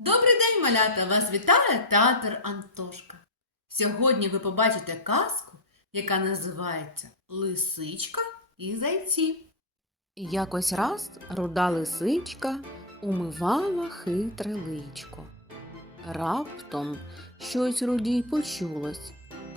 Добрий день, малята! Вас вітає театр Антошка. Сьогодні ви побачите казку, яка називається Лисичка і зайці. Якось раз руда лисичка умивала хитре личко. Раптом щось рудій почулось,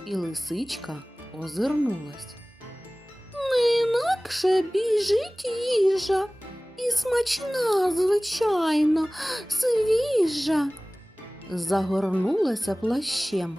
і лисичка озирнулась. Не інакше біжить їжа, і смачна, звичайно, свіжа. Загорнулася плащем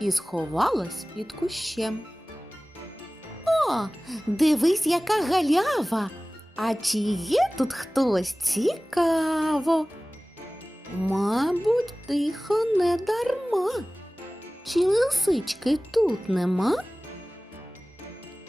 і сховалась під кущем. О, дивись, яка галява! А чи є тут хтось цікаво? Мабуть, тихо не дарма. Чи лисички тут нема?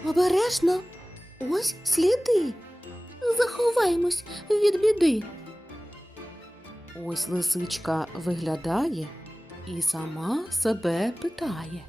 Обережно, ось сліди. Від біди. Ось лисичка виглядає і сама себе питає.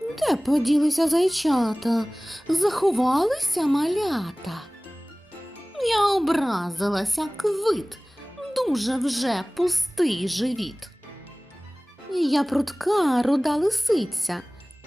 Де поділися зайчата? Заховалися малята. Я образилася квит, дуже вже пустий живіт. Я прутка руда лисиця,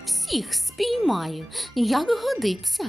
всіх спіймаю, як годиться.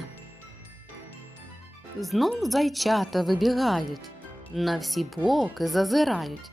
Знов зайчата вибігають, на всі боки зазирають.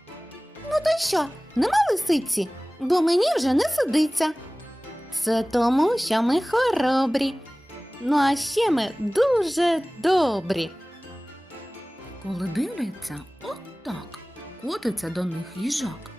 Ну то що, нема лисиці, бо мені вже не сидиться. Це тому, що ми хоробрі. Ну а ще ми дуже добрі. Коли дивляться, от так котиться до них їжак.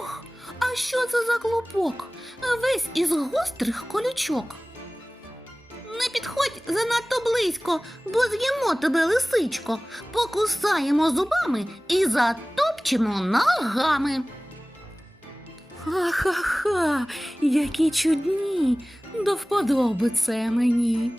Ох, а що це за клопок? Весь із гострих колючок. Занадто близько, бо з'їмо тебе лисичко, покусаємо зубами і затопчемо ногами. Ха-ха-ха, які чудні, до вподоби це мені.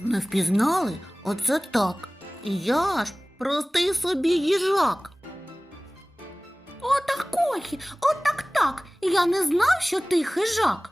Не впізнали? Оце так. Я ж простий собі їжак. Отакої, отак так. Я не знав, що ти хижак.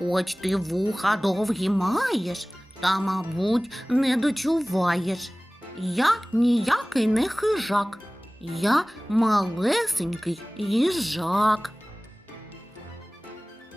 Хоч ти вуха довгі маєш, та, мабуть, не дочуваєш. Я ніякий не хижак. Я малесенький їжак.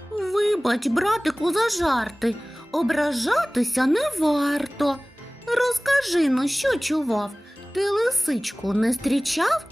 Вибач, братику, за жарти. Ображатися не варто. Розкажи ну, що чував? Ти лисичку не зустрічав?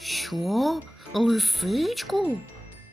Що? Лисичку?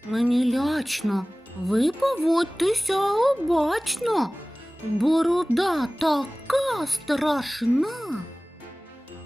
Мені лячно. Ви поводьтеся обачно. Борода така страшна.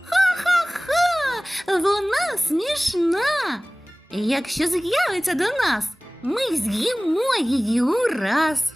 Ха-ха-ха, вона смішна. Якщо з'явиться до нас, ми з'їмо її ураз.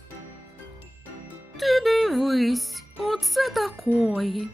Ти дивись, оце такої.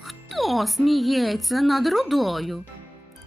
Хто сміється над рудою?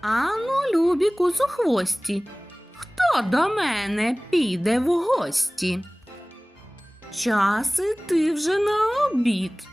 Ану, любі куцохвості, хто до мене піде в гості? Час іти вже на обід,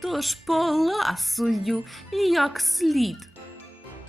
тож поласую, як слід.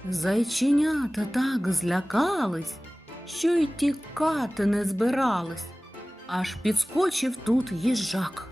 Зайченята так злякались, що й тікати не збирались, аж підскочив тут їжак.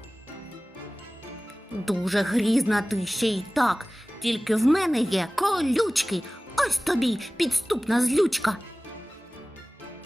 Дуже грізна ти ще й так, тільки в мене є колючки. Ось тобі підступна злючка.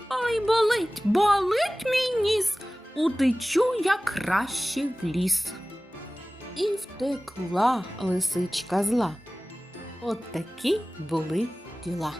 Ой, болить, болить мій ніс, утечу я краще в ліс. І втекла лисичка зла. От такі були діла.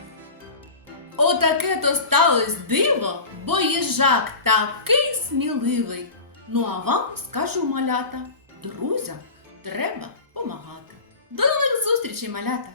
Отаке то сталось диво, бо їжак такий сміливий. Ну а вам скажу малята, друзям треба помагати. До нових зустрічей, малята!